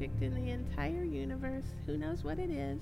subject in the entire universe. Who knows what it is?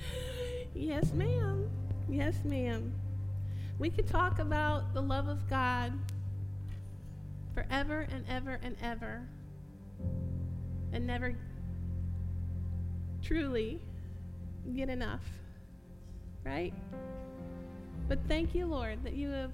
yes, ma'am. Yes, ma'am. We could talk about the love of God forever and ever and ever and never truly get enough, right? But thank you, Lord, that you have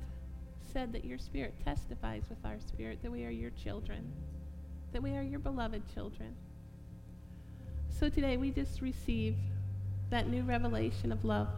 said that your spirit testifies with our spirit that we are your children, that we are your beloved children. So today we just receive that new revelation of love,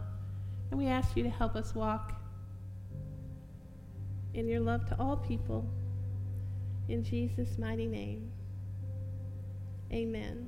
and we ask you to help us walk in your love to all people. In Jesus' mighty name. Amen.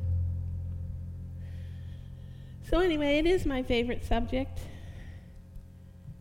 So, anyway, it is my favorite subject.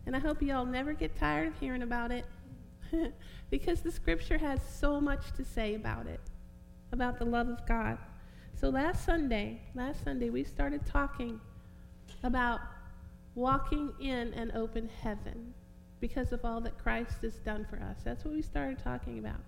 And I hope you all never get tired of hearing about it because the scripture has so much to say about it, about the love of God. So, last Sunday, last Sunday, we started talking about walking in an open heaven because of all that Christ has done for us. That's what we started talking about.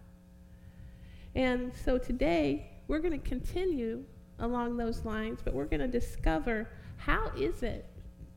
And so today, we're going to continue along those lines, but we're going to discover how is it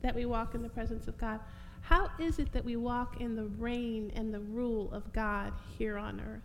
that we walk in the presence of God? How is it that we walk in the reign and the rule of God here on earth?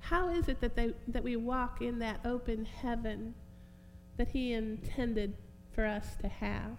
How is it that, they, that we walk in that open heaven that He intended for us to have?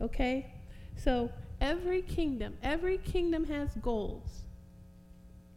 Okay? So, every kingdom, every kingdom has goals,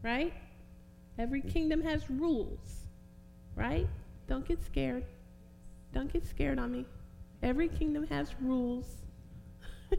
right? Every mm-hmm. kingdom has rules, right? Don't get scared. Don't get scared on me. Every kingdom has rules.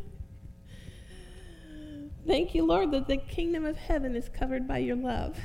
Thank you, Lord, that the kingdom of heaven is covered by your love.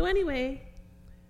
So, anyway,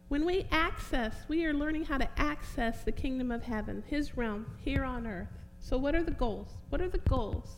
when we access, we are learning how to access the kingdom of heaven, his realm here on earth. So, what are the goals? What are the goals?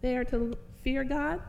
They are to fear God,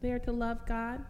they are to love God,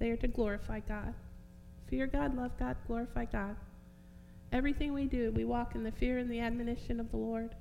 they are to glorify God. Fear God, love God, glorify God. Everything we do, we walk in the fear and the admonition of the Lord.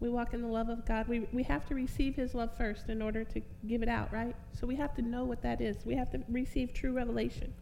We walk in the love of God. We, we have to receive His love first in order to give it out, right? So we have to know what that is. We have to receive true revelation.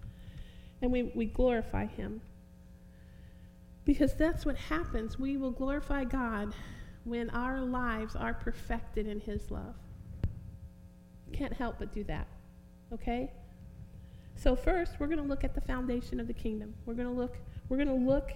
And we, we glorify Him. Because that's what happens. We will glorify God when our lives are perfected in His love. Can't help but do that. Okay? So first, we're going to look at the foundation of the kingdom. We're going to look we're going to look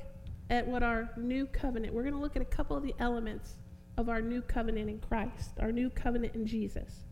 at what our new covenant. We're going to look at a couple of the elements of our new covenant in Christ, our new covenant in Jesus.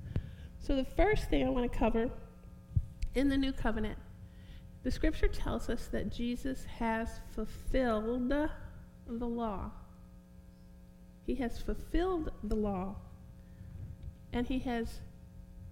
So the first thing I want to cover in the new covenant, the scripture tells us that Jesus has fulfilled the law. He has fulfilled the law and he has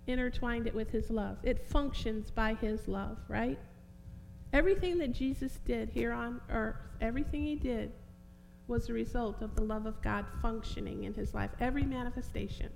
intertwined it with his love. It functions by his love, right? Everything that Jesus did here on earth, everything he did was a result of the love of God functioning in his life. Every manifestation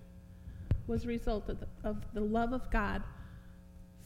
was a result of the, of the love of God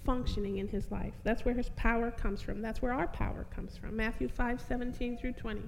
functioning in his life. That's where his power comes from. That's where our power comes from. Matthew 5 17 through 20.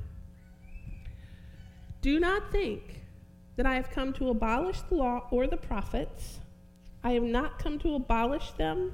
Do not think that I have come to abolish the law or the prophets. I have not come to abolish them,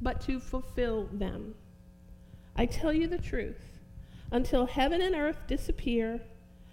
but to fulfill them. I tell you the truth. Until heaven and earth disappear,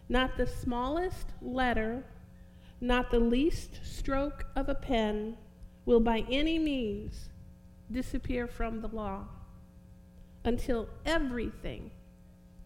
not the smallest letter, not the least stroke of a pen will by any means disappear from the law until everything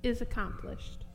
is accomplished.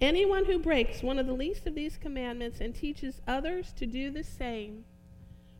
Anyone who breaks one of the least of these commandments and teaches others to do the same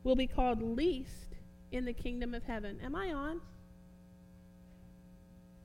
will be called least in the kingdom of heaven. Am I on?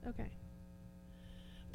Okay.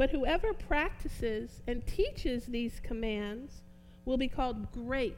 But whoever practices and teaches these commands will be called great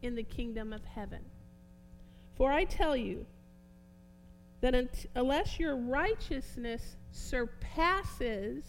in the kingdom of heaven. For I tell you that unless your righteousness surpasses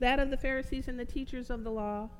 that of the Pharisees and the teachers of the law,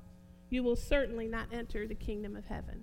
you will certainly not enter the kingdom of heaven.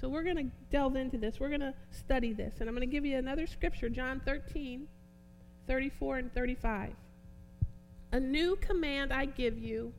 So we're going to delve into this. We're going to study this. And I'm going to give you another scripture, John 13, 34 and 35. A new command I give you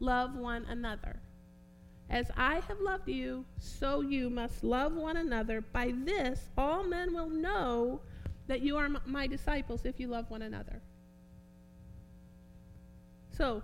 love one another. As I have loved you, so you must love one another. By this, all men will know that you are my disciples if you love one another. So,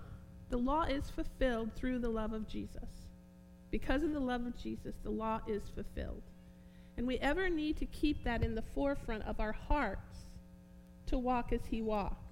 the law is fulfilled through the love of Jesus. Because of the love of Jesus, the law is fulfilled. And we ever need to keep that in the forefront of our hearts to walk as he walked.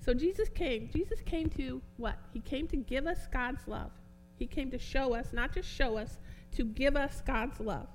So Jesus came. Jesus came to what? He came to give us God's love. He came to show us, not just show us, to give us God's love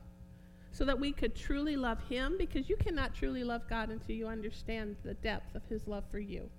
so that we could truly love him because you cannot truly love God until you understand the depth of his love for you.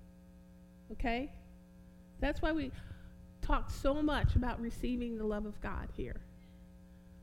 Okay? That's why we talk so much about receiving the love of God here.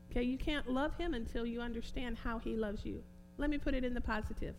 Okay, you can't love him until you understand how he loves you. Let me put it in the positive.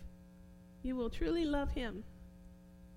You will truly love him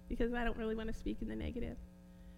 because I don't really want to speak in the negative.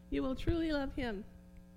You will truly love him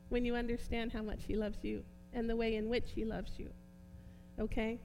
when you understand how much he loves you and the way in which he loves you. Okay?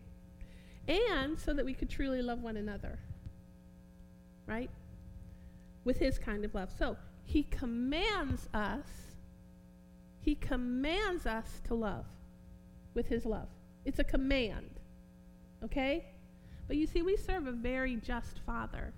And so that we could truly love one another. Right? With his kind of love. So, he commands us, he commands us to love with his love. It's a command. Okay? But you see, we serve a very just Father.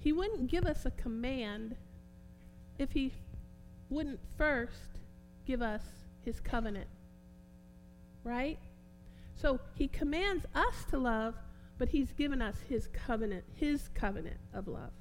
He wouldn't give us a command if he wouldn't first give us his covenant. Right? So he commands us to love, but he's given us his covenant, his covenant of love.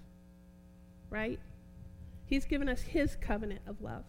Right? He's given us his covenant of love.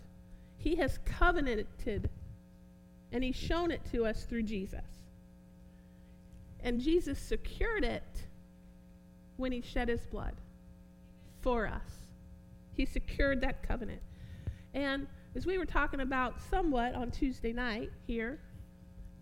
He has covenanted, and he's shown it to us through Jesus. And Jesus secured it when he shed his blood for us. He secured that covenant. And as we were talking about somewhat on Tuesday night here,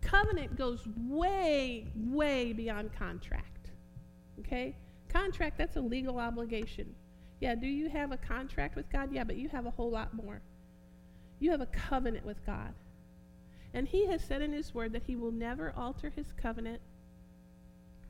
covenant goes way, way beyond contract. Okay? Contract, that's a legal obligation. Yeah, do you have a contract with God? Yeah, but you have a whole lot more. You have a covenant with God. And He has said in His Word that He will never alter His covenant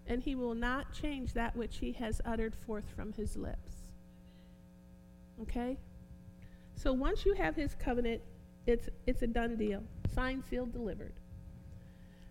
and He will not change that which He has uttered forth from His lips. Okay? So once you have his covenant, it's it's a done deal. Signed, sealed, delivered.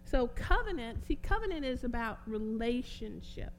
So covenant, see covenant is about relationship.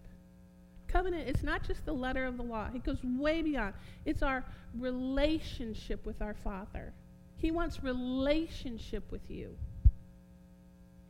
Covenant it's not just the letter of the law. It goes way beyond. It's our relationship with our Father. He wants relationship with you.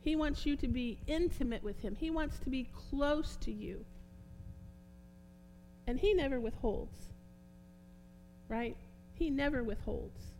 He wants you to be intimate with him. He wants to be close to you. And he never withholds right? He never withholds.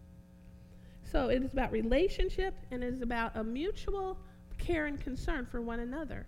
So it is about relationship and it is about a mutual care and concern for one another,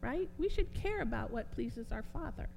right? We should care about what pleases our Father.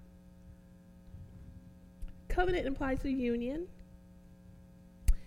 Covenant implies a union,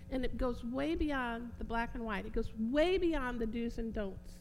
and it goes way beyond the black and white. It goes way beyond the do's and don'ts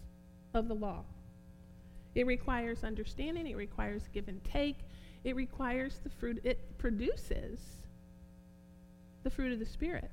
of the law. It requires understanding, it requires give and take, it requires the fruit it produces the fruit of the spirit.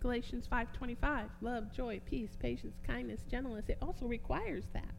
Galatians 5:25, love, joy, peace, patience, kindness, gentleness. It also requires that.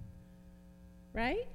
Right?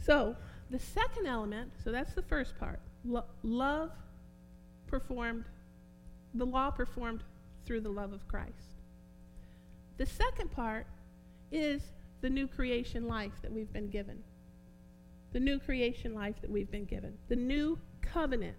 So, the second element, so that's the first part. Lo- love performed the law performed through the love of Christ. The second part is the new creation life that we've been given. The new creation life that we've been given. The new covenant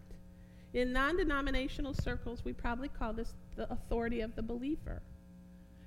in non denominational circles, we probably call this the authority of the believer,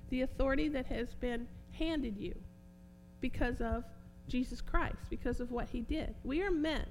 the authority that has been handed you because of Jesus Christ, because of what he did. We are meant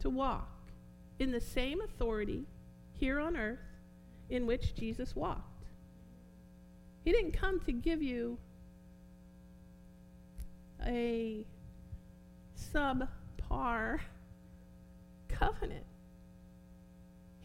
to walk in the same authority here on earth in which Jesus walked. He didn't come to give you a subpar covenant.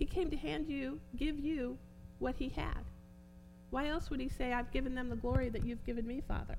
He came to hand you, give you what he had. Why else would he say, I've given them the glory that you've given me, Father?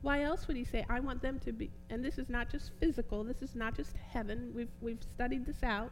Why else would he say, I want them to be, and this is not just physical, this is not just heaven, we've, we've studied this out.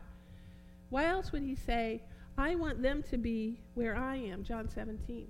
Why else would he say, I want them to be where I am, John 17?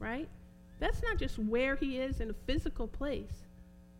Right? That's not just where he is in a physical place.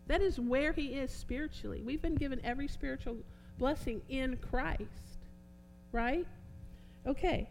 That is where he is spiritually. We've been given every spiritual blessing in Christ right? Okay.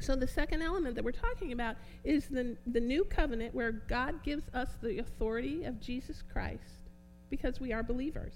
So, the second element that we're talking about is the, the new covenant where God gives us the authority of Jesus Christ because we are believers.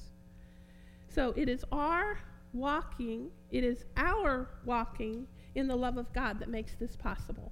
So, it is our walking, it is our walking in the love of God that makes this possible.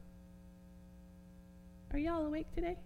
Are y'all awake today?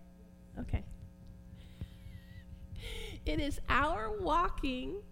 Okay. It is our walking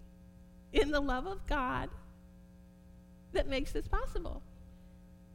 in the love of God that makes this possible.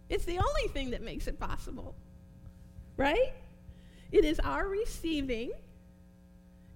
It's the only thing that makes it possible. Right? It is our receiving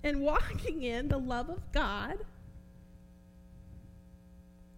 and walking in the love of God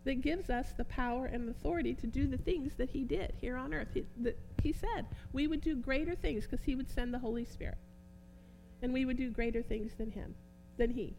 that gives us the power and authority to do the things that He did here on earth. He, the, he said we would do greater things because He would send the Holy Spirit. And we would do greater things than Him, than He.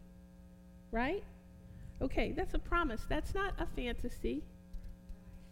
Right? Okay, that's a promise. That's not a fantasy.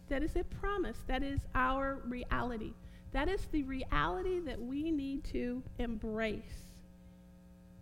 That is a promise. That is our reality. That is the reality that we need to embrace.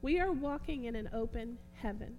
We are walking in an open heaven.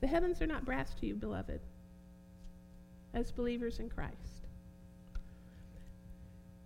The heavens are not brass to you, beloved, as believers in Christ.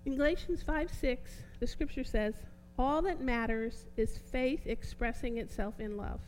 In Galatians 5 6, the scripture says, All that matters is faith expressing itself in love.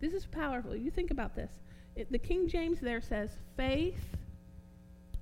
This is powerful. You think about this. It, the King James there says, faith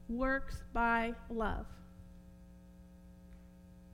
works by love.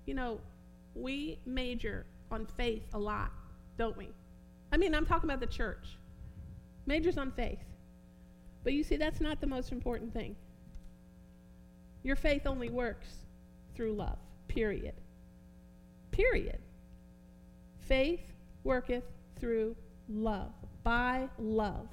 You know, we major on faith a lot, don't we? I mean, I'm talking about the church. Majors on faith. But you see, that's not the most important thing. Your faith only works through love, period. Period. Faith worketh through love, by love.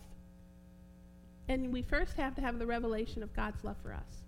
And we first have to have the revelation of God's love for us.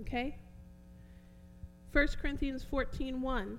Okay? 1 Corinthians 14 1.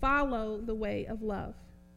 Follow the way of love.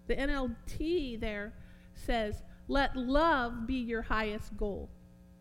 The NLT there says, let love be your highest goal.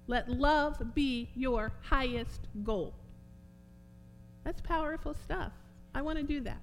Let love be your highest goal. That's powerful stuff. I want to do that.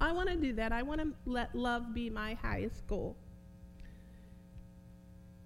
I want to do that. I want to let love be my highest goal.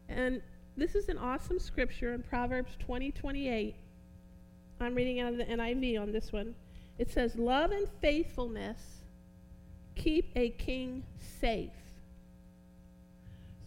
And this is an awesome scripture in Proverbs 20 28. I'm reading out of the NIV on this one. It says, Love and faithfulness keep a king safe.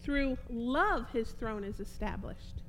Through love, his throne is established.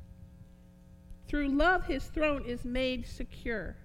Through love, his throne is made secure.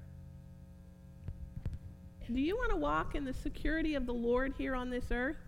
Do you want to walk in the security of the Lord here on this earth?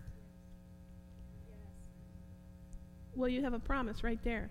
Yes. Well, you have a promise right there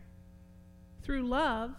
through love,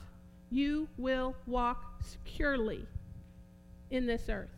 you will walk securely in this earth.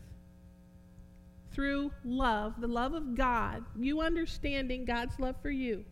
Through love, the love of God, you understanding God's love for you,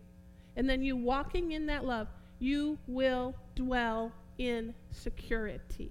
and then you walking in that love, you will dwell in security.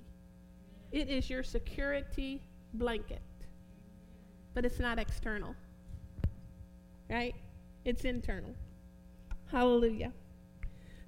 It is your security blanket, but it's not external, right? It's internal. Hallelujah.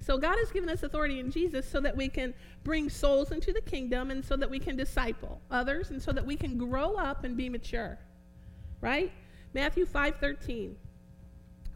So God has given us authority in Jesus so that we can bring souls into the kingdom and so that we can disciple others and so that we can grow up and be mature. Right? Matthew 5:13.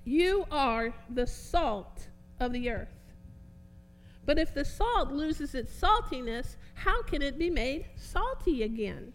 You are the salt of the earth. But if the salt loses its saltiness, how can it be made salty again?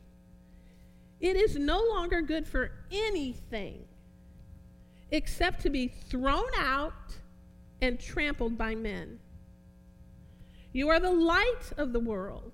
It is no longer good for anything except to be thrown out and trampled by men. You are the light of the world.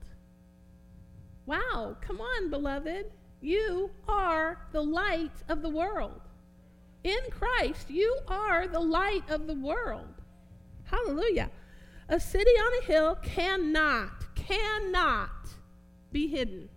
Wow, come on, beloved. You are the light of the world. In Christ, you are the light of the world. Hallelujah. A city on a hill cannot, cannot be hidden.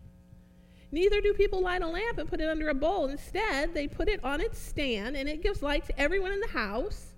Neither do people light a lamp and put it under a bowl. Instead, they put it on its stand, and it gives light to everyone in the house.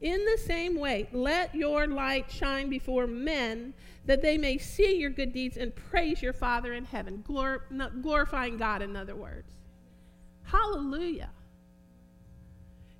In the same way, let your light shine before men that they may see your good deeds and praise your Father in heaven. Glor- glorifying God, in other words. Hallelujah.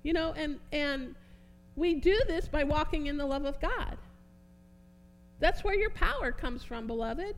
You know, and, and we do this by walking in the love of God. That's where your power comes from, beloved.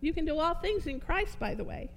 You can do all things in Christ, by the way.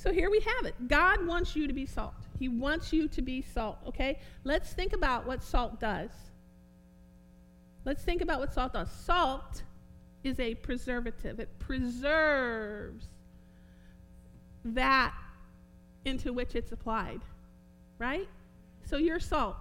So here we have it. God wants you to be salt. He wants you to be salt, okay? Let's think about what salt does. Let's think about what salt does. Salt is a preservative, it preserves that into which it's applied, right? So you're salt.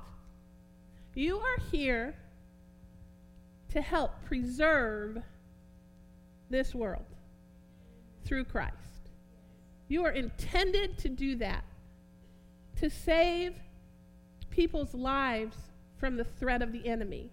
You are here to help preserve this world through Christ. You are intended to do that, to save people's lives from the threat of the enemy,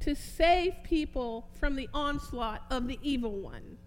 to save people from the onslaught of the evil one.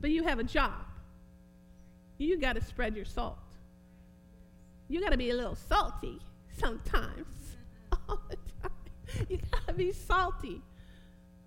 But you have a job. You got to spread your salt. You got to be a little salty sometimes, all the time. You got to be salty.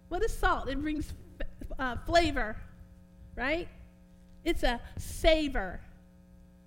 What is salt? It brings uh, flavor, right? It's a savor,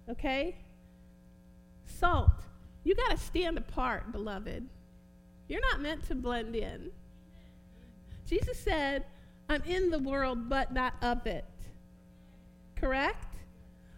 okay? Salt. You got to stand apart, beloved. You're not meant to blend in. Jesus said, I'm in the world, but not of it. Correct?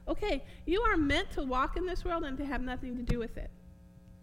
Okay, you are meant to walk in this world and to have nothing to do with it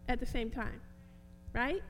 at the same time, right?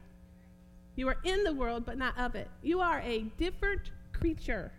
You are in the world, but not of it. You are a different creature.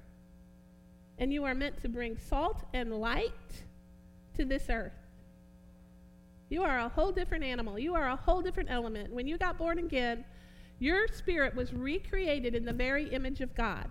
And you are meant to bring salt and light to this earth. You are a whole different animal. You are a whole different element. When you got born again, your spirit was recreated in the very image of God.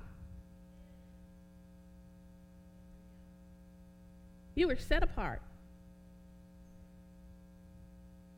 You were set apart.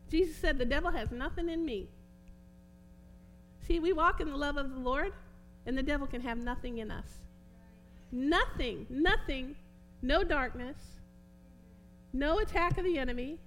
Jesus said, The devil has nothing in me. See, we walk in the love of the Lord, and the devil can have nothing in us. Nothing, nothing, no darkness, no attack of the enemy,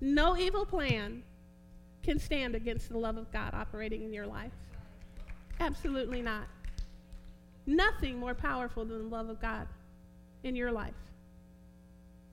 no evil plan can stand against the love of God operating in your life. Absolutely not. Nothing more powerful than the love of God in your life.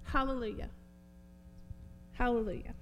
Hallelujah. Hallelujah.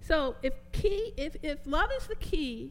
So if key if, if love is the key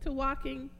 to walking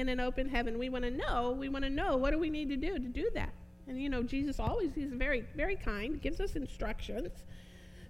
in an open heaven, we want to know, we want to know what do we need to do to do that. And you know, Jesus always he's very, very kind, gives us instructions.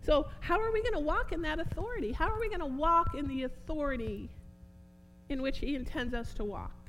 So how are we going to walk in that authority? How are we going to walk in the authority in which he intends us to walk?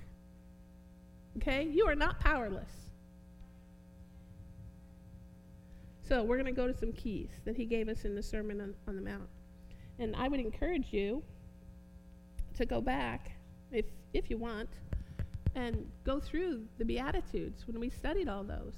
Okay? You are not powerless. So we're going to go to some keys that he gave us in the Sermon on, on the Mount. And I would encourage you to go back, if, if you want, and go through the Beatitudes when we studied all those.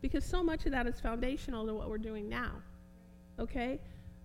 Because so much of that is foundational to what we're doing now. Okay?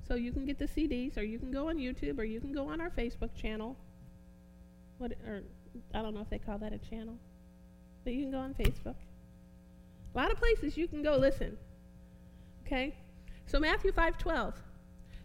So you can get the CDs, or you can go on YouTube, or you can go on our Facebook channel. What, or I don't know if they call that a channel, but you can go on Facebook. A lot of places you can go listen. Okay? So Matthew 5:12.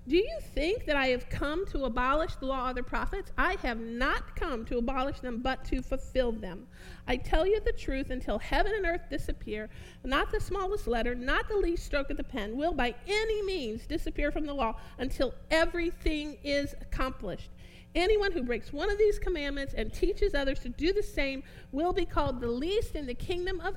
Do you think that I have come to abolish the law of the prophets? I have not come to abolish them, but to fulfill them. I tell you the truth, until heaven and earth disappear, not the smallest letter, not the least stroke of the pen, will by any means disappear from the law until everything is accomplished. Anyone who breaks one of these commandments and teaches others to do the same will be called the least in the kingdom of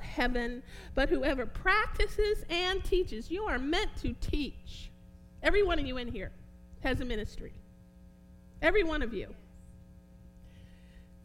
heaven. But whoever practices and teaches, you are meant to teach. Every one of you in here has a ministry. Every one of you.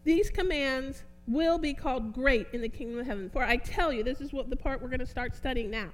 These commands will be called great in the kingdom of heaven. For I tell you, this is what the part we're going to start studying now.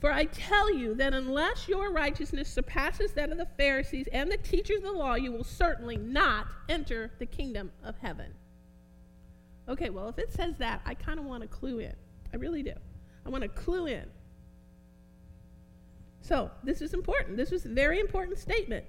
For I tell you that unless your righteousness surpasses that of the Pharisees and the teachers of the law, you will certainly not enter the kingdom of heaven. Okay, well, if it says that, I kind of want to clue in. I really do. I want to clue in. So, this is important. This is a very important statement.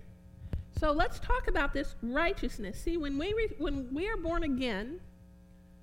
So, let's talk about this righteousness. See, when we, re- when we are born again,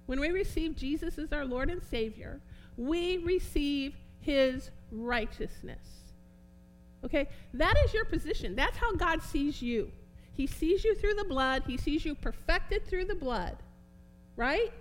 when we receive Jesus as our Lord and Savior, we receive his righteousness. Okay? That is your position. That's how God sees you. He sees you through the blood, He sees you perfected through the blood. Right?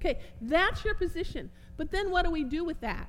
Okay, that's your position. But then what do we do with that?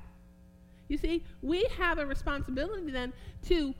You see, we have a responsibility then to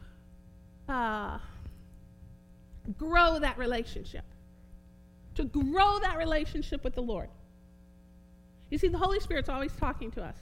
uh, grow that relationship, to grow that relationship with the Lord. You see, the Holy Spirit's always talking to us.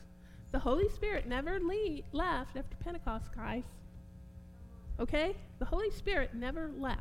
The Holy Spirit never le- left after Pentecost, guys. Okay? The Holy Spirit never left.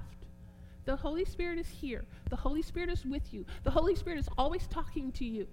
The Holy Spirit is here. The Holy Spirit is with you. The Holy Spirit is always talking to you.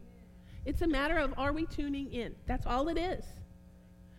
It's a matter of are we tuning in? That's all it is.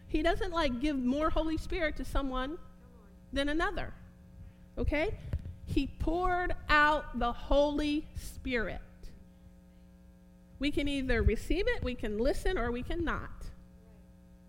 He doesn't like give more Holy Spirit to someone than another. Okay? He poured out the Holy Spirit. We can either receive it, we can listen, or we cannot.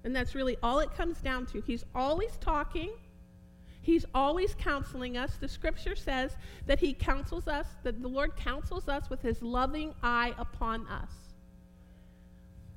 And that's really all it comes down to. He's always talking, He's always counseling us. The scripture says that He counsels us, that the Lord counsels us with His loving eye upon us.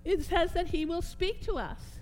It says that He will speak to us.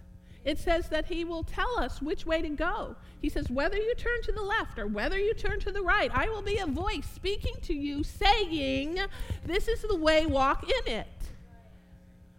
It says that He will tell us which way to go. He says, whether you turn to the left or whether you turn to the right, I will be a voice speaking to you, saying, This is the way, walk in it.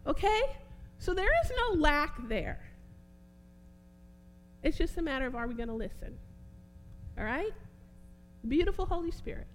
Okay? So there is no lack there. It's just a matter of are we going to listen? All right? Beautiful Holy Spirit,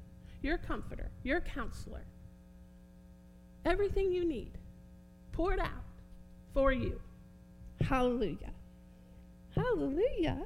your comforter, your counselor, everything you need poured out for you. Hallelujah. Hallelujah.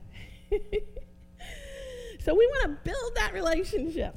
so we want to build that relationship.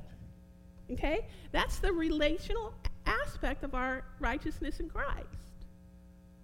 Okay? That's the relational aspect of our righteousness in Christ.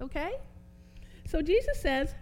Okay? So Jesus says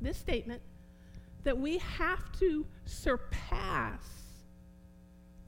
this statement that we have to surpass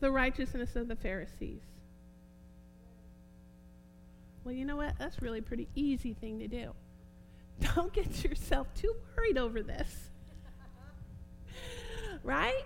the righteousness of the Pharisees. Well, you know what? That's really a pretty easy thing to do. Don't get yourself too worried over this. right?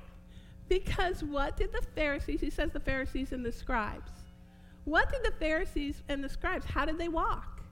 Because what did the Pharisees, he says the Pharisees and the scribes, what did the Pharisees and the scribes, how did they walk?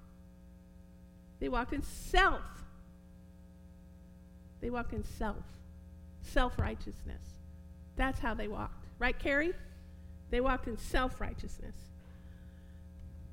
They walked in self. They walked in self, self righteousness. That's how they walked. Right, Carrie? They walked in self righteousness.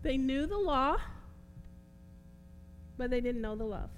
They knew the law, but they didn't know the love.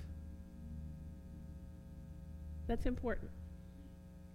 That's important.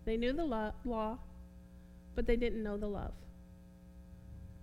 They knew the lo- law, but they didn't know the love.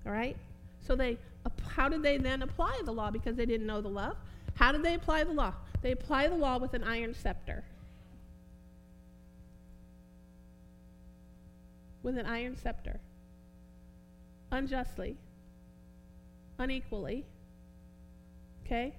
All right? So they how did they then apply the law because they didn't know the love? How did they apply the law? They apply the law with an iron scepter. With an iron scepter. Unjustly. Unequally. Okay?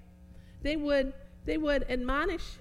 They would they would admonish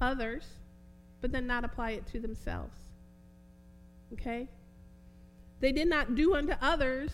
others but then not apply it to themselves. Okay? They did not do unto others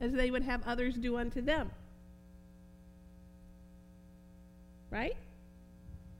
as they would have others do unto them. Right?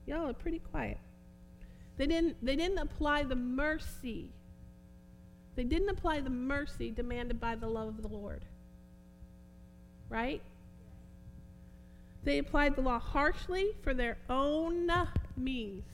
Y'all are pretty quiet. They didn't, they didn't apply the mercy. They didn't apply the mercy demanded by the love of the Lord. Right? They applied the law harshly for their own means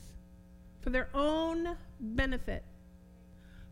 for their own benefit,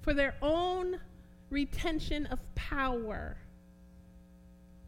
for their own retention of power.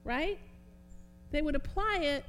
Right? They would apply it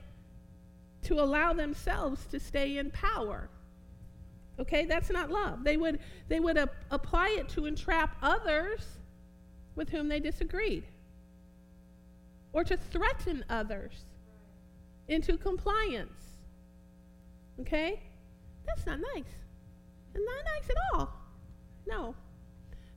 to allow themselves to stay in power. Okay, that's not love. They would they would ap- apply it to entrap others with whom they disagreed or to threaten others into compliance. Okay? That's not nice. Not nice at all. No.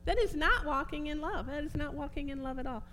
That is not walking in love. That is not walking in love at all.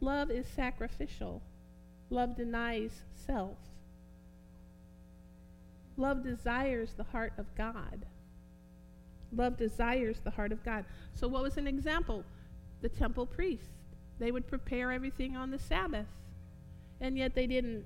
Love is sacrificial. Love denies self. Love desires the heart of God. Love desires the heart of God. So, what was an example? The temple priests. They would prepare everything on the Sabbath. And yet they didn't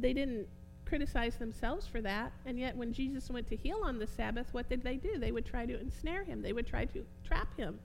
they didn't criticize themselves for that. And yet, when Jesus went to heal on the Sabbath, what did they do? They would try to ensnare him, they would try to trap him.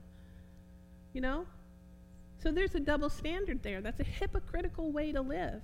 You know? So there's a double standard there. That's a hypocritical way to live.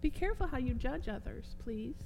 Be careful how you judge others, please.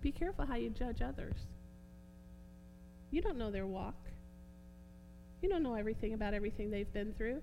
Be careful how you judge others. You don't know their walk. You don't know everything about everything they've been through.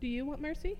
Do you want mercy?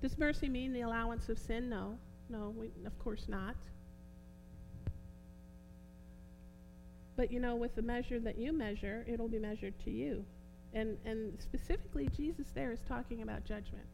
Does mercy mean the allowance of sin? No. No, we, of course not. But you know, with the measure that you measure, it'll be measured to you. And, and specifically, Jesus there is talking about judgment.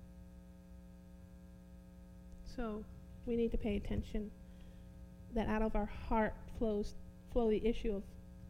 So we need to pay attention that out of our heart flows flow the issue of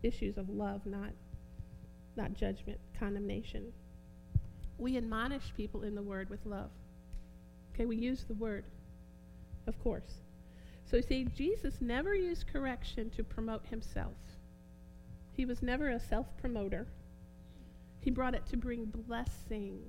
issues of love, not not judgment, condemnation. We admonish people in the word with love. Okay, we use the word, of course. So you see, Jesus never used correction to promote himself. He was never a self promoter. He brought it to bring blessing.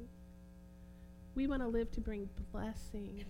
We want to live to bring blessing.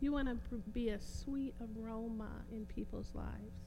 You want to be a sweet aroma in people's lives.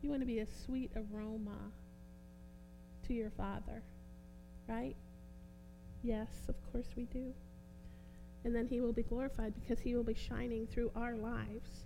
You want to be a sweet aroma to your Father, right? Yes, of course we do. And then He will be glorified because He will be shining through our lives.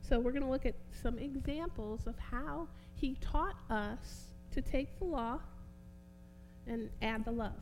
So we're going to look at some examples of how He taught us to take the law and add the love.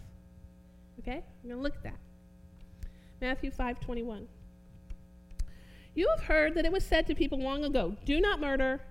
Okay? We're going to look at that. Matthew 5:21. You have heard that it was said to people long ago, "Do not murder,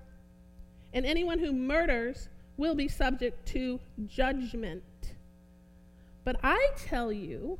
and anyone who murders will be subject to judgment." But I tell you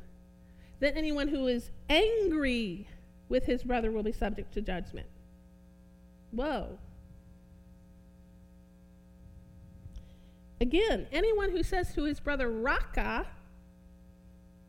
that anyone who is angry with his brother will be subject to judgment. Whoa. Again, anyone who says to his brother, Raca,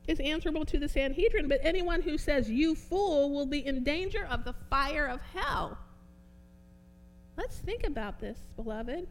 is answerable to the Sanhedrin, but anyone who says, You fool, will be in danger of the fire of hell. Let's think about this, beloved.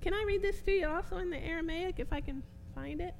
Can I read this to you also in the Aramaic if I can find it?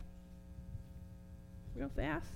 Real fast.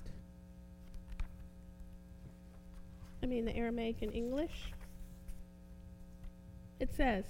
I mean, the Aramaic in English. It says,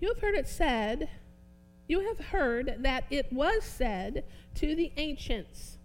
You have heard it said, you have heard that it was said to the ancients,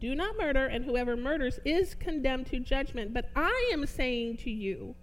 Do not murder, and whoever murders is condemned to judgment. But I am saying to you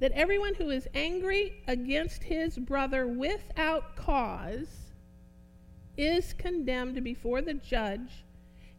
that everyone who is angry against his brother without cause is condemned before the judge,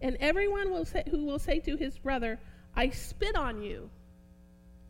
and everyone will say, who will say to his brother, I spit on you.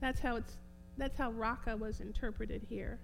That's how it's that's how Raca was interpreted here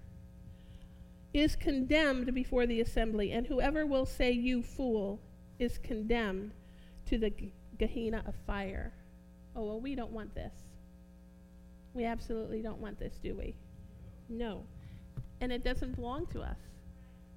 is condemned before the assembly, and whoever will say, You fool, is condemned to the Gehenna of fire. Oh, well, we don't want this. We absolutely don't want this, do we? No. And it doesn't belong to us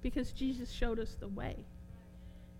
because Jesus showed us the way.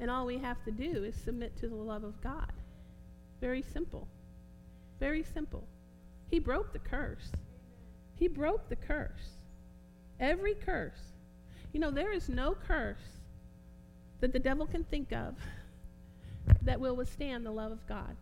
And all we have to do is submit to the love of God. Very simple. Very simple. He broke the curse. He broke the curse. Every curse you know, there is no curse that the devil can think of that will withstand the love of God.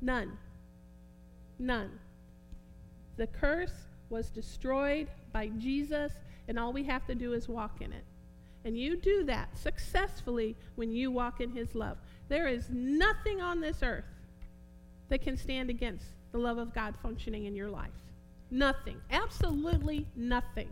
None. None. The curse was destroyed by Jesus, and all we have to do is walk in it. And you do that successfully when you walk in his love. There is nothing on this earth that can stand against the love of God functioning in your life. Nothing. Absolutely nothing.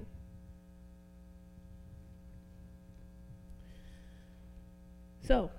So,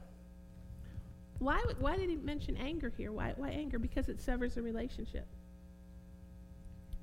why, why did he mention anger here? Why, why anger? Because it severs a relationship.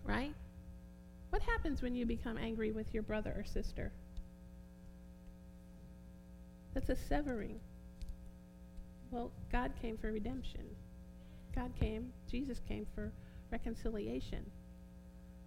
Right? What happens when you become angry with your brother or sister? That's a severing. Well, God came for redemption. God came, Jesus came for reconciliation.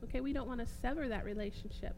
Okay, we don't want to sever that relationship.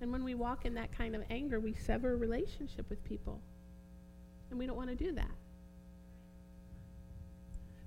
And when we walk in that kind of anger, we sever a relationship with people. And we don't want to do that.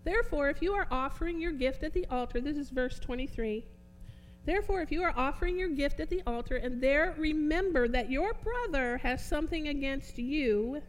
Therefore, if you are offering your gift at the altar, this is verse 23. Therefore, if you are offering your gift at the altar and there remember that your brother has something against you,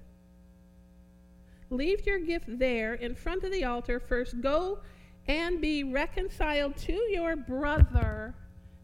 leave your gift there in front of the altar. First, go and be reconciled to your brother,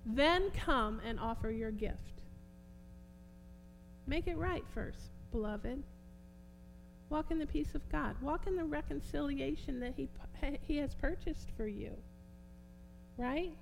then come and offer your gift. Make it right first, beloved. Walk in the peace of God. Walk in the reconciliation that he, he has purchased for you. Right?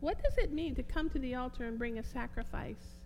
What does it mean to come to the altar and bring a sacrifice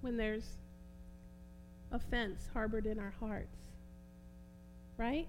when there's offense harbored in our hearts? Right?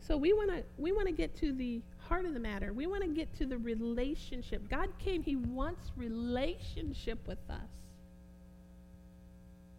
So we want to we want to get to the heart of the matter. We want to get to the relationship. God came, he wants relationship with us.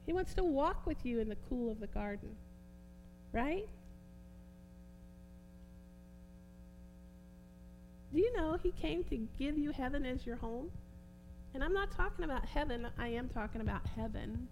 He wants to walk with you in the cool of the garden, right? Do you know he came to give you heaven as your home? And I'm not talking about heaven, I am talking about heaven.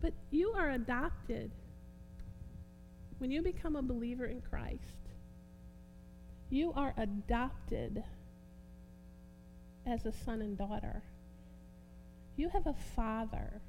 But you are adopted. When you become a believer in Christ, you are adopted as a son and daughter. You have a father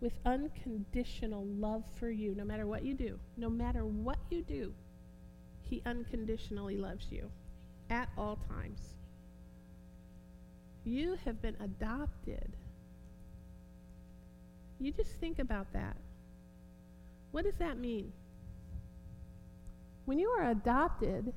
with unconditional love for you, no matter what you do. No matter what you do, he unconditionally loves you at all times. You have been adopted. You just think about that. What does that mean? When you are adopted,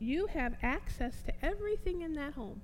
you have access to everything in that home.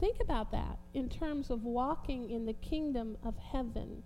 Think about that in terms of walking in the kingdom of heaven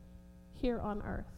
here on earth.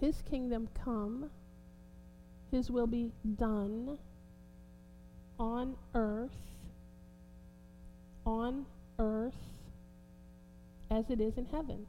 His kingdom come, His will be done on earth, on earth as it is in heaven.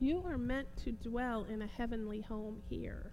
You are meant to dwell in a heavenly home here.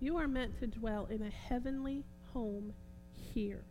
You are meant to dwell in a heavenly home here.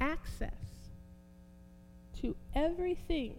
Access to everything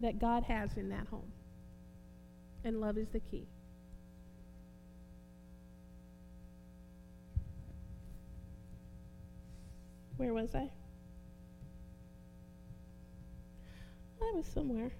that God has in that home. And love is the key. Where was I? I was somewhere.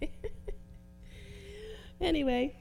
anyway,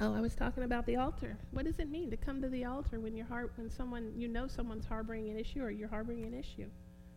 oh, I was talking about the altar. What does it mean to come to the altar when your heart, when someone you know someone's harboring an issue or you're harboring an issue?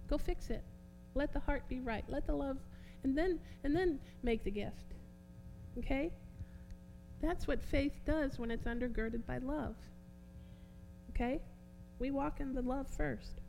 Go fix it. Let the heart be right. Let the love, and then and then make the gift. Okay. That's what faith does when it's undergirded by love. Okay? We walk in the love first.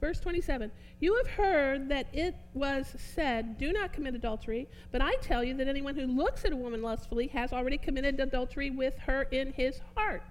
Verse 27 You have heard that it was said, Do not commit adultery, but I tell you that anyone who looks at a woman lustfully has already committed adultery with her in his heart.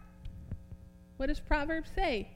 What does Proverbs say?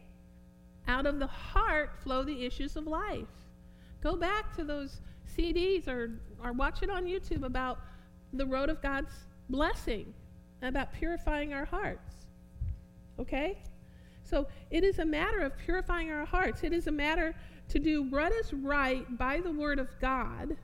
Out of the heart flow the issues of life. Go back to those CDs or, or watching on YouTube about the road of God's blessing, about purifying our hearts. Okay? So it is a matter of purifying our hearts. It is a matter to do what is right by the Word of God.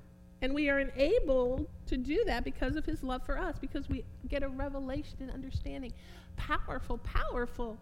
And we are enabled to do that because of His love for us, because we get a revelation and understanding. Powerful, powerful.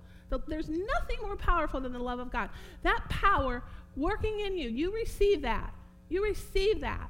There's nothing more powerful than the love of God. That power working in you, you receive that. You receive that.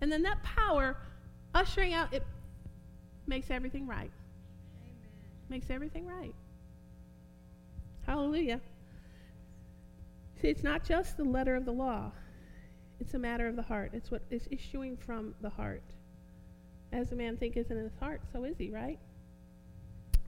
And then that power ushering out, it makes everything right makes everything right. Hallelujah. See, it's not just the letter of the law, it's a matter of the heart. It's what is issuing from the heart. As a man thinketh in his heart, so is he, right?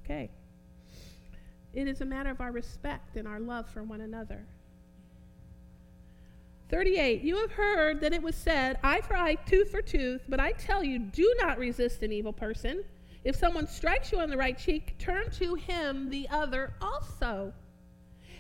Okay. It is a matter of our respect and our love for one another. 38. You have heard that it was said, eye for eye, tooth for tooth, but I tell you, do not resist an evil person. If someone strikes you on the right cheek, turn to him the other also.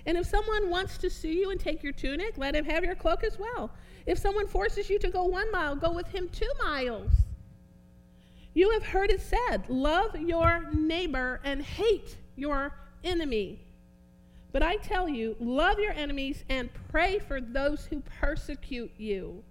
And if someone wants to sue you and take your tunic, let him have your cloak as well. If someone forces you to go one mile, go with him two miles. You have heard it said, Love your neighbor and hate your enemy. But I tell you, love your enemies and pray for those who persecute you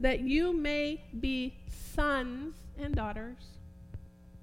that you may be sons and daughters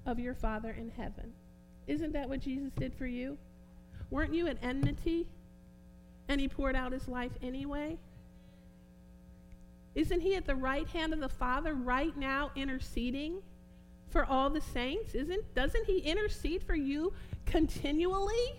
of your Father in heaven. Isn't that what Jesus did for you? Weren't you at enmity and he poured out his life anyway? Isn't he at the right hand of the Father right now interceding for all the saints? Isn't doesn't he intercede for you continually?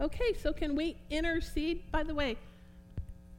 Okay, so can we intercede by the way?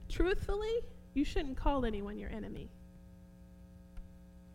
Truthfully, you shouldn't call anyone your enemy.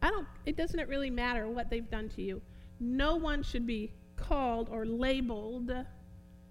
I don't, it doesn't really matter what they've done to you. No one should be called or labeled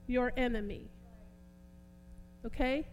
your enemy. Okay?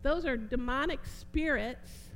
Those are demonic spirits.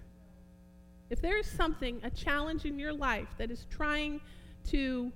If there is something, a challenge in your life that is trying to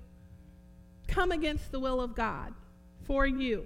come against the will of God for you,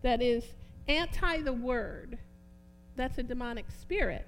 that is anti the word, that's a demonic spirit.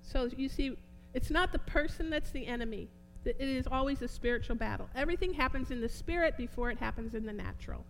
So you see, It's not the person that's the enemy. It is always a spiritual battle. Everything happens in the spirit before it happens in the natural.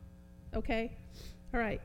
Okay? All right.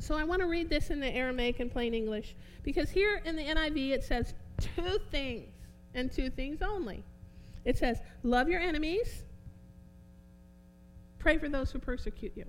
So I want to read this in the Aramaic and plain English because here in the NIV it says two things and two things only. It says, Love your enemies, pray for those who persecute you.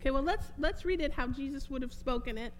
Okay, well let's let's read it how Jesus would have spoken it,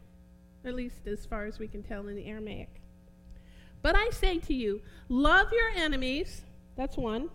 at least as far as we can tell in the Aramaic. But I say to you, love your enemies, that's one,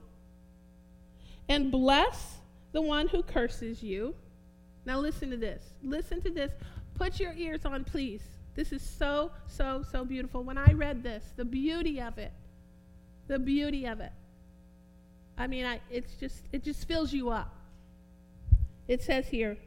and bless the one who curses you. Now listen to this. Listen to this. Put your ears on, please. This is so, so, so beautiful. When I read this, the beauty of it, the beauty of it. I mean, I, it's just, it just fills you up. It says here,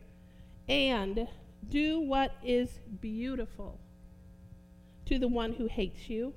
and do what is beautiful to the one who hates you.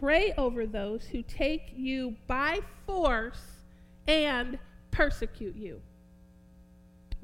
Pray over those who take you by force and persecute you.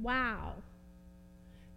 Wow.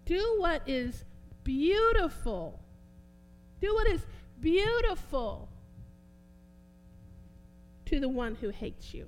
Do what is beautiful. Do what is beautiful to the one who hates you.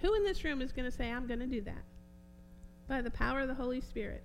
Who in this room is going to say, I'm going to do that? By the power of the Holy Spirit.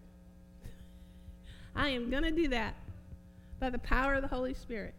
I am going to do that by the power of the Holy Spirit.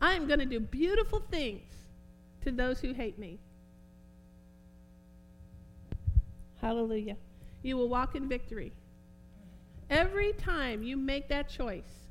I am going to do beautiful things to those who hate me. Hallelujah. You will walk in victory. Every time you make that choice,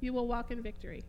you will walk in victory.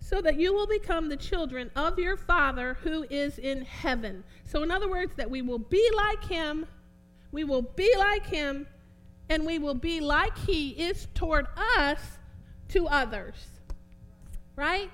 So that you will become the children of your Father who is in heaven. So, in other words, that we will be like Him, we will be like Him, and we will be like He is toward us to others. Right?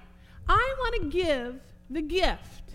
I want to give the gift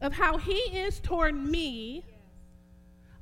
of how He is toward me.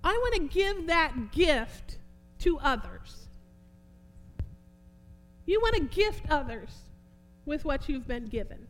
I want to give that gift to others. You want to gift others with what you've been given.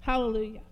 Hallelujah.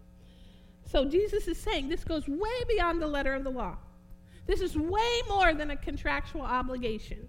So Jesus is saying this goes way beyond the letter of the law. This is way more than a contractual obligation.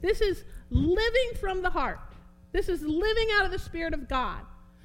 This is living from the heart. This is living out of the Spirit of God.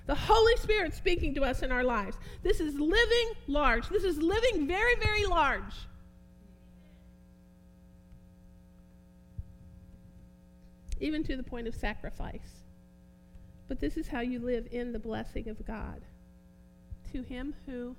The Holy Spirit speaking to us in our lives. This is living large. This is living very, very large. Even to the point of sacrifice. But this is how you live in the blessing of God. To him who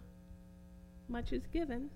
much is given,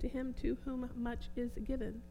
to him to whom much is given,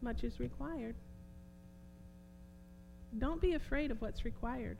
much is required. Don't be afraid of what's required.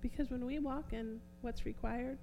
Because when we walk in what's required,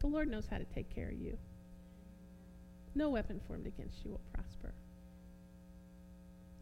the Lord knows how to take care of you. No weapon formed against you will prosper.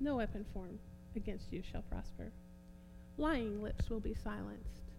No weapon formed against you shall prosper. Lying lips will be silenced.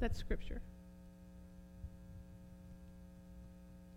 That's scripture.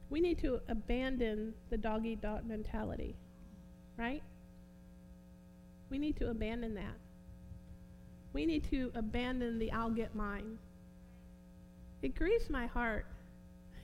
We need to abandon the dog eat dog mentality, right? We need to abandon that. We need to abandon the I'll get mine. It grieves my heart.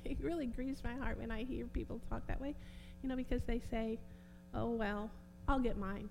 It really grieves my heart when I hear people talk that way, you know, because they say, oh, well, I'll get mine.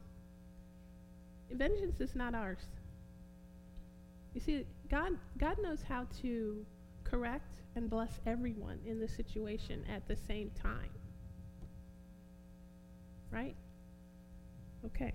Vengeance is not ours. You see, God, God knows how to correct and bless everyone in the situation at the same time. Right? Okay.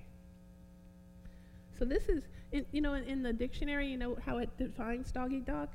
So this is, in, you know, in, in, the dictionary, you know how it defines dog eat dog?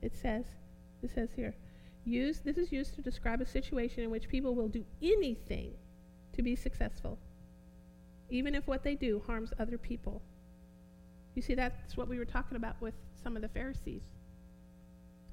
It says, it says here, use, this is used to describe a situation in which people will do anything to be successful, even if what they do harms other people. You see, that's what we were talking about with some of the Pharisees.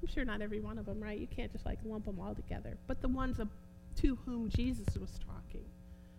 I'm sure not every one of them, right? You can't just like lump them all together. But the ones of, to whom Jesus was talking,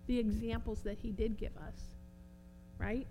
the examples that he did give us, right?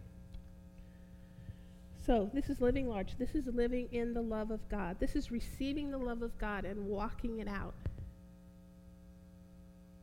So, this is living large. This is living in the love of God. This is receiving the love of God and walking it out.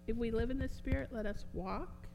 If we live in the Spirit, let us walk.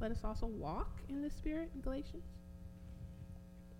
Let us also walk in the Spirit in Galatians.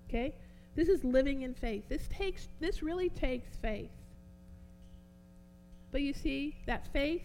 Okay? This is living in faith. This takes this really takes faith. But you see, that faith,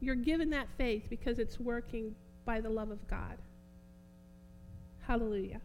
you're given that faith because it's working by the love of God. Hallelujah.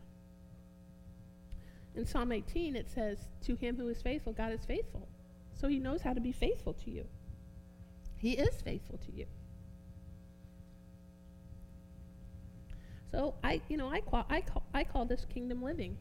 In Psalm 18, it says, To him who is faithful, God is faithful. So he knows how to be faithful to you. He is faithful to you. So I, you know, I call, I call, I call this kingdom living.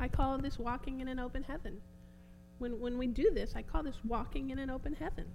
I call this walking in an open heaven. When, when we do this, I call this walking in an open heaven.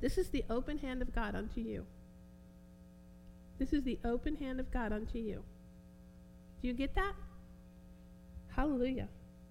This is the open hand of God unto you. This is the open hand of God unto you. Do you get that? Hallelujah.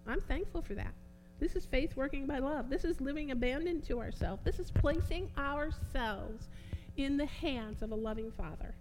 I'm thankful for that. This is faith working by love. This is living abandoned to ourselves. This is placing ourselves in the hands of a loving Father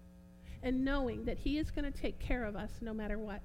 and knowing that He is going to take care of us no matter what.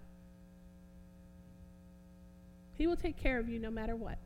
He will take care of you no matter what.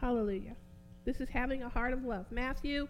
Hallelujah. This is having a heart of love. Matthew,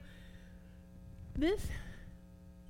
this,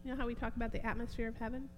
you know how we talk about the atmosphere of heaven?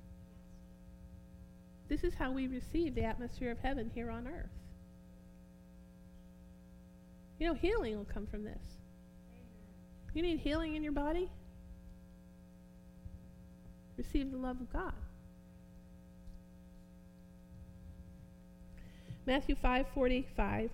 This is how we receive the atmosphere of heaven here on earth. You know, healing will come from this. You need healing in your body? Receive the love of God. Matthew 5 45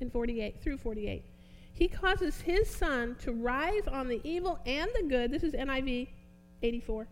and 48 through 48. He causes his sun to rise on the evil and the good. This is NIV 84.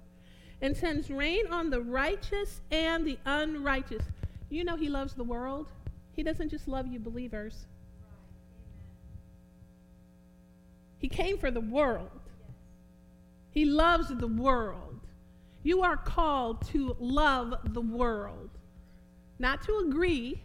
And sends rain on the righteous and the unrighteous. You know he loves the world. He doesn't just love you believers. He came for the world. He loves the world. You are called to love the world, not to agree,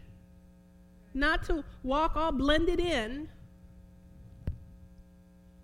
not to walk all blended in,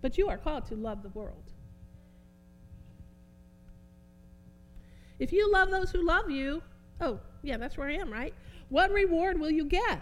but you are called to love the world. If you love those who love you, oh, yeah, that's where I am, right? What reward will you get?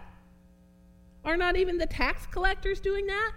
Are not even the tax collectors doing that?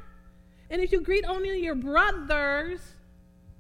And if you greet only your brothers,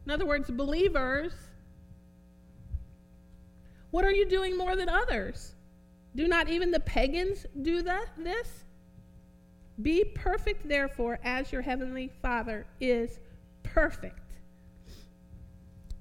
in other words, believers, what are you doing more than others? Do not even the pagans do that, this? Be perfect, therefore, as your heavenly Father is perfect.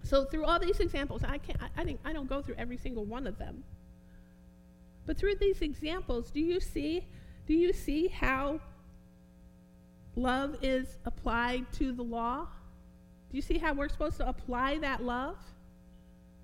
So, through all these examples, I, can't, I, I, think, I don't go through every single one of them. But through these examples, do you see, do you see how love is applied to the law? Do you see how we're supposed to apply that love?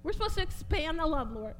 We're supposed to expand the love, Lord.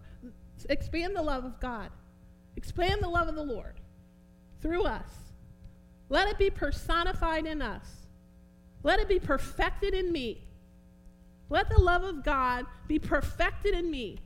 Expand the love of God. Expand the love of the Lord through us. Let it be personified in us. Let it be perfected in me. Let the love of God be perfected in me.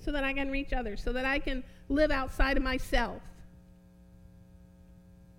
So that I can reach others, so that I can live outside of myself,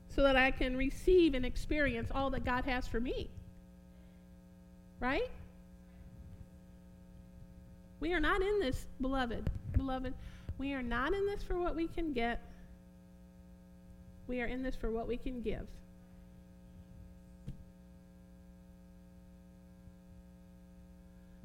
so that I can receive and experience all that God has for me. Right? We are not in this, beloved. Beloved, we are not in this for what we can get. We are in this for what we can give.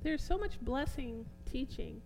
There's so much blessing teaching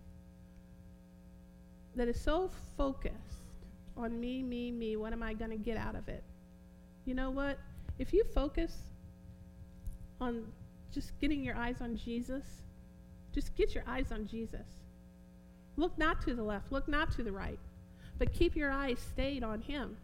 that is so focused on me, me, me. What am I going to get out of it? You know what? If you focus on just getting your eyes on Jesus, just get your eyes on Jesus. Look not to the left, look not to the right, but keep your eyes stayed on Him.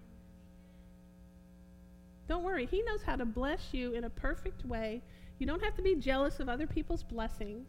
Don't worry, He knows how to bless you in a perfect way. You don't have to be jealous of other people's blessings.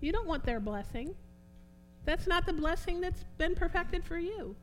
You don't want their blessing. That's not the blessing that's been perfected for you.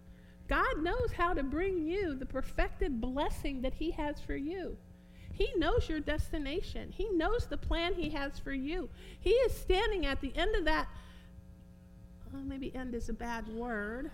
God knows how to bring you the perfected blessing that He has for you. He knows your destination. He knows the plan He has for you. He is standing at the end of that. Well, maybe end is a bad word.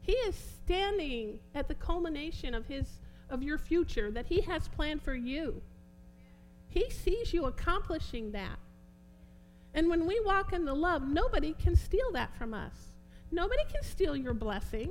He is standing at the culmination of his of your future that he has planned for you. He sees you accomplishing that. And when we walk in the love, nobody can steal that from us. Nobody can steal your blessing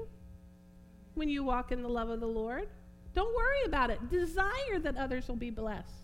when you walk in the love of the Lord. Don't worry about it. Desire that others will be blessed.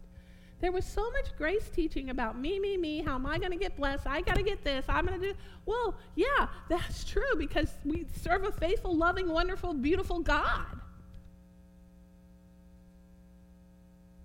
There was so much grace teaching about me, me, me. How am I going to get blessed? I got to get this. I'm going to do. Well, yeah, that's true because we serve a faithful, loving, wonderful, beautiful God.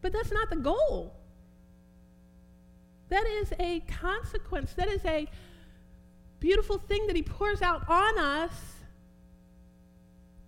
But that's not the goal. That is a consequence. That is a beautiful thing that He pours out on us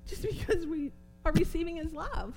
just because we are receiving His love.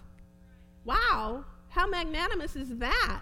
Wow, how magnanimous is that?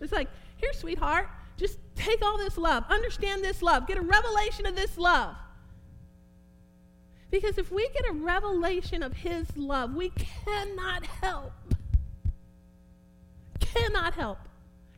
It's like, here, sweetheart, just take all this love, understand this love, get a revelation of this love. Because if we get a revelation of His love, we cannot help. Cannot help.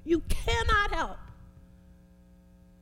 You cannot help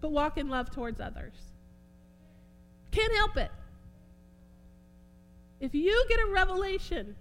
but walk in love towards others. Can't help it. If you get a revelation,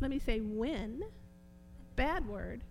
let me say when, bad word,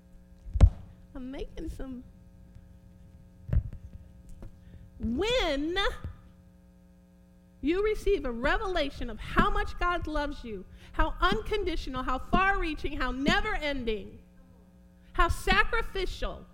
I'm making some. When you receive a revelation of how much God loves you, how unconditional, how far reaching, how never ending, how sacrificial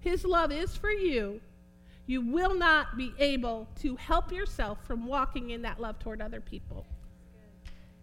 His love is for you, you will not be able to help yourself from walking in that love toward other people.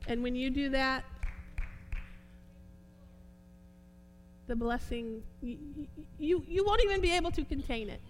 And when you do that, the blessing, you, you, you won't even be able to contain it.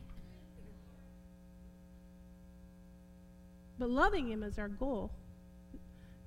But loving Him is our goal,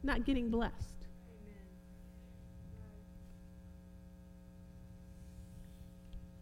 not getting blessed.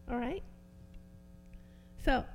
All right? So,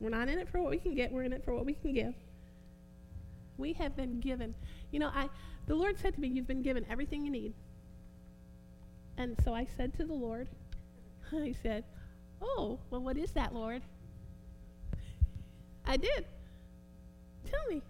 we're not in it for what we can get, we're in it for what we can give. We have been given. You know, I the Lord said to me, You've been given everything you need. And so I said to the Lord, I said, Oh, well, what is that, Lord? I did. Tell me.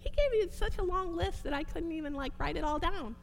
He gave me such a long list that I couldn't even like write it all down.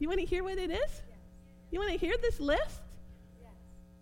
You want to hear what it is? You want to hear this list?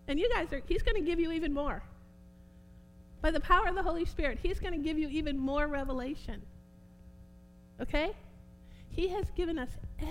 And you guys are, he's going to give you even more. By the power of the Holy Spirit, he's going to give you even more revelation. Okay? He has given us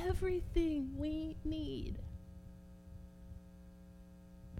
everything we need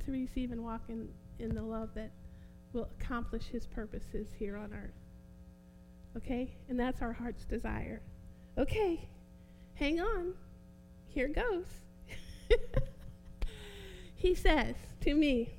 to receive and walk in, in the love that will accomplish his purposes here on earth. Okay? And that's our heart's desire. Okay, hang on. Here goes. he says to me,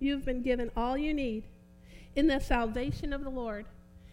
You've been given all you need in the salvation of the Lord,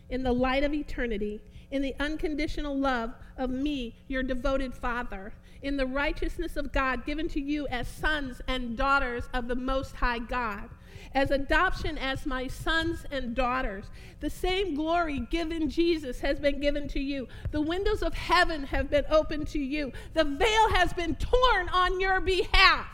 in the light of eternity, in the unconditional love of me, your devoted Father, in the righteousness of God given to you as sons and daughters of the Most High God as adoption as my sons and daughters. The same glory given Jesus has been given to you. The windows of heaven have been opened to you. The veil has been torn on your behalf.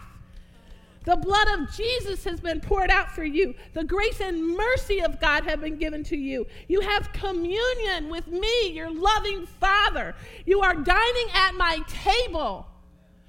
The blood of Jesus has been poured out for you. The grace and mercy of God have been given to you. You have communion with me, your loving Father. You are dining at my table.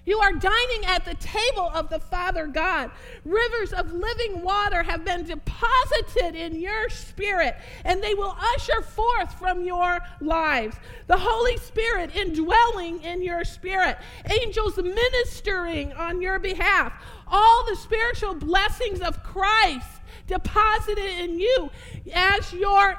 You are dining at the table of the Father God. Rivers of living water have been deposited in your spirit, and they will usher forth from your lives. The Holy Spirit indwelling in your spirit, angels ministering on your behalf, all the spiritual blessings of Christ deposited in you as your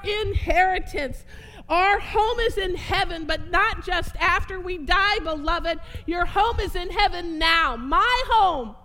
inheritance. Our home is in heaven, but not just after we die, beloved. Your home is in heaven now. My home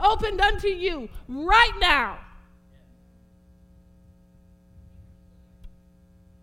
opened unto you right now.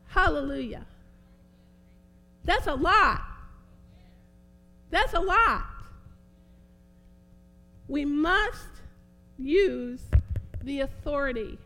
Hallelujah. That's a lot. That's a lot. We must use the authority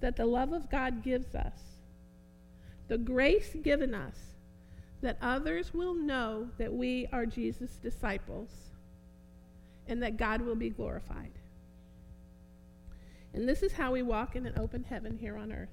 that the love of God gives us the grace given us that others will know that we are Jesus' disciples and that God will be glorified. And this is how we walk in an open heaven here on earth.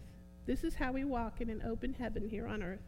This is how we walk in an open heaven here on earth.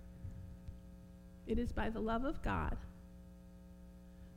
It is by the love of God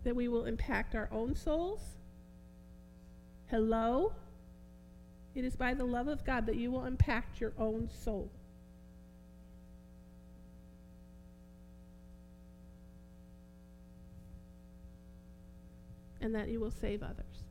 that we will impact our own souls. Hello? It is by the love of God that you will impact your own soul. and that you will save others.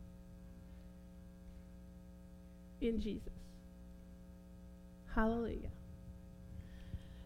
In Jesus. Hallelujah.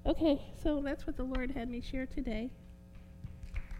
Okay, so that's what the Lord had me share today.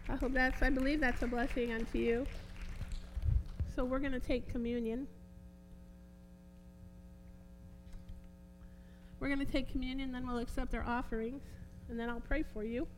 I hope that's, I believe that's a blessing unto you. So we're going to take communion. We're going to take communion, then we'll accept our offerings, and then I'll pray for you.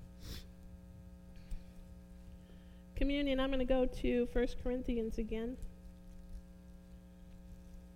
Communion, I'm going to go to 1 Corinthians again.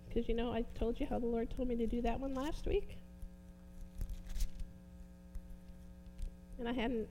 Because you know, I told you how the Lord told me to do that one last week. And I hadn't,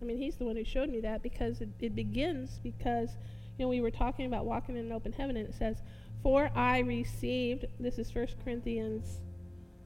I mean, He's the one who showed me that because it, it begins because, you know, we were talking about walking in an open heaven, and it says, For I received, this is 1 Corinthians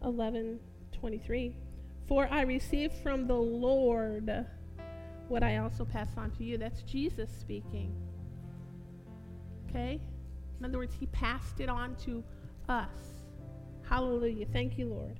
11 23. For I received from the Lord what I also pass on to you. That's Jesus speaking. Okay? In other words, he passed it on to us. Hallelujah. Thank you, Lord.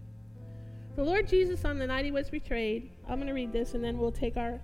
The Lord Jesus, on the night he was betrayed, I'm going to read this and then we'll take our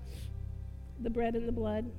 the bread and the blood.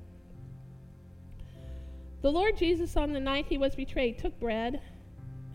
The Lord Jesus, on the night he was betrayed, took bread,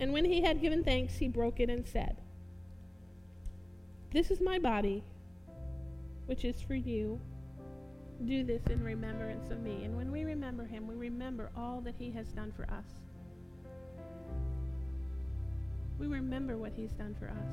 and when he had given thanks, he broke it and said, This is my body, which is for you. Do this in remembrance of me. And when we remember him, we remember all that he has done for us. We remember what he's done for us.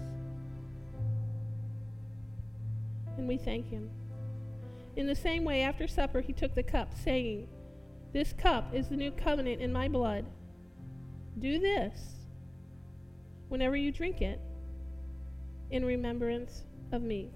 And we thank him. In the same way, after supper, he took the cup, saying, This cup is the new covenant in my blood. Do this whenever you drink it in remembrance of me.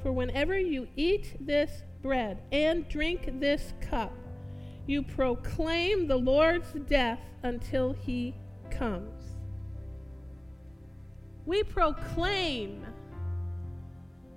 For whenever you eat this bread and drink this cup, you proclaim the Lord's death until he comes. We proclaim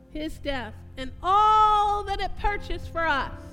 his death and all that it purchased for us.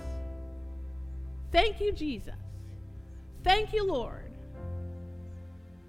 Thank you, Jesus. Thank you, Lord.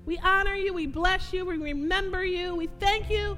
We honor you, we bless you, we remember you. We thank you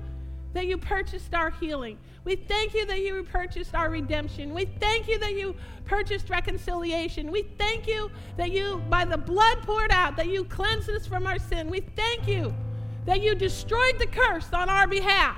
that you purchased our healing. We thank you that you purchased our redemption. We thank you that you purchased reconciliation. We thank you that you, by the blood poured out, that you cleansed us from our sin. We thank you that you destroyed the curse on our behalf.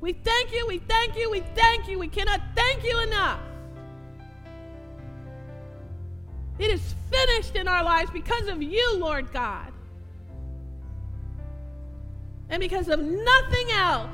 We thank you, we thank you, we thank you. We cannot thank you enough. It is finished in our lives because of you, Lord God. And because of nothing else.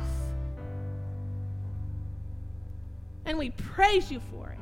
And we praise you for it.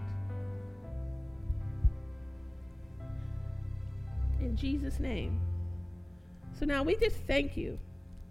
In Jesus' name. So now we just thank you.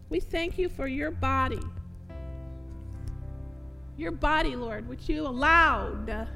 We thank you for your body. Your body, Lord, which you allowed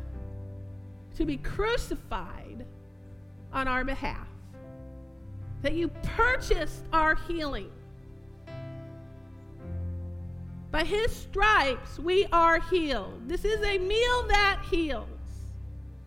to be crucified on our behalf. That you purchased our healing. By his stripes, we are healed. This is a meal that heals.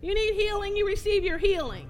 You need healing, you receive your healing.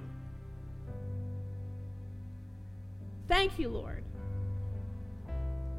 Thank you, Lord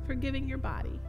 for giving your body.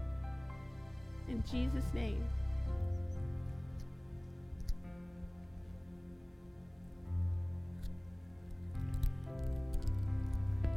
In Jesus' name.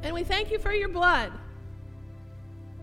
And we thank you for your blood,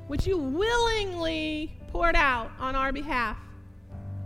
which you willingly poured out on our behalf,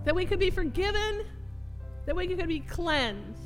that we could be forgiven, that we could be cleansed.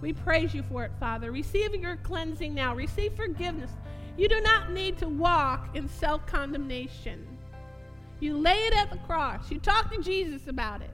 We praise you for it, Father. Receive your cleansing now. Receive forgiveness. You do not need to walk in self condemnation. You lay it at the cross. You talk to Jesus about it.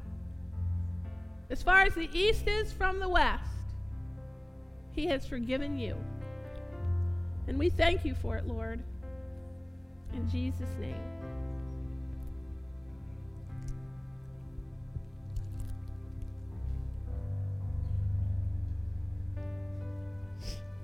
As far as the east is from the west, He has forgiven you. And we thank you for it, Lord. In Jesus' name.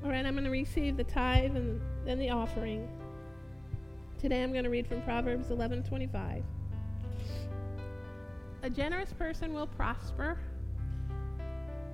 All right, I'm going to receive the tithe and then the offering. Today I'm going to read from Proverbs 11:25. A generous person will prosper.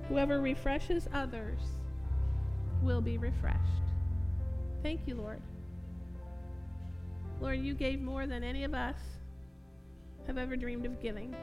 Whoever refreshes others will be refreshed. Thank you, Lord. Lord, you gave more than any of us have ever dreamed of giving.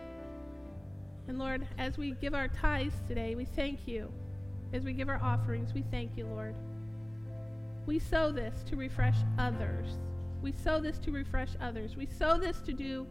And Lord, as we give our tithes today, we thank you as we give our offerings, we thank you, Lord. We sow this to refresh others. We sow this to refresh others. We sow this to do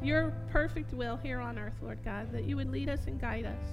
your perfect will here on earth, Lord God, that you would lead us and guide us.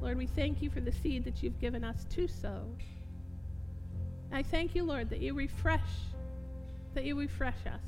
Lord, we thank you for the seed that you've given us to sow. I thank you, Lord, that you refresh, that you refresh us.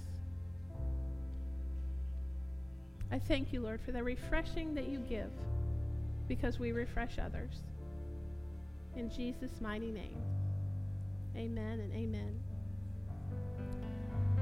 I thank you, Lord, for the refreshing that you give because we refresh others. In Jesus' mighty name. Amen and amen.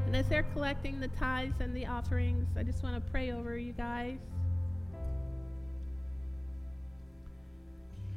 And as they're collecting the tithes and the offerings, I just want to pray over you guys.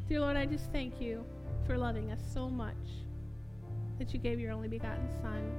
Dear Lord, I just thank you for loving us so much that you gave your only begotten Son,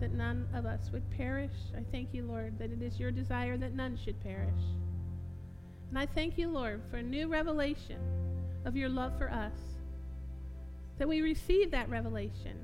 that none of us would perish. I thank you, Lord, that it is your desire that none should perish. And I thank you, Lord, for a new revelation of your love for us, that we receive that revelation,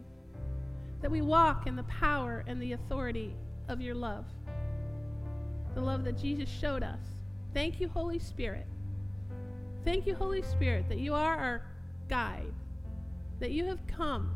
that we walk in the power and the authority of your love, the love that Jesus showed us. Thank you, Holy Spirit. Thank you, Holy Spirit, that you are our guide, that you have come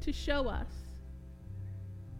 to show us,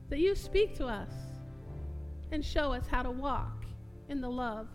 that you speak to us and show us how to walk in the love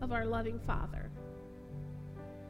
of our loving Father.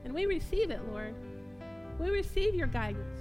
And we receive it, Lord. We receive your guidance.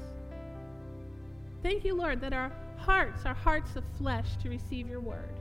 Thank you, Lord, that our hearts are hearts of flesh to receive your word.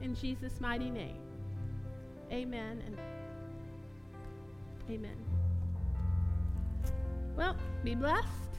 In Jesus' mighty name. Amen and amen. Well, be blessed.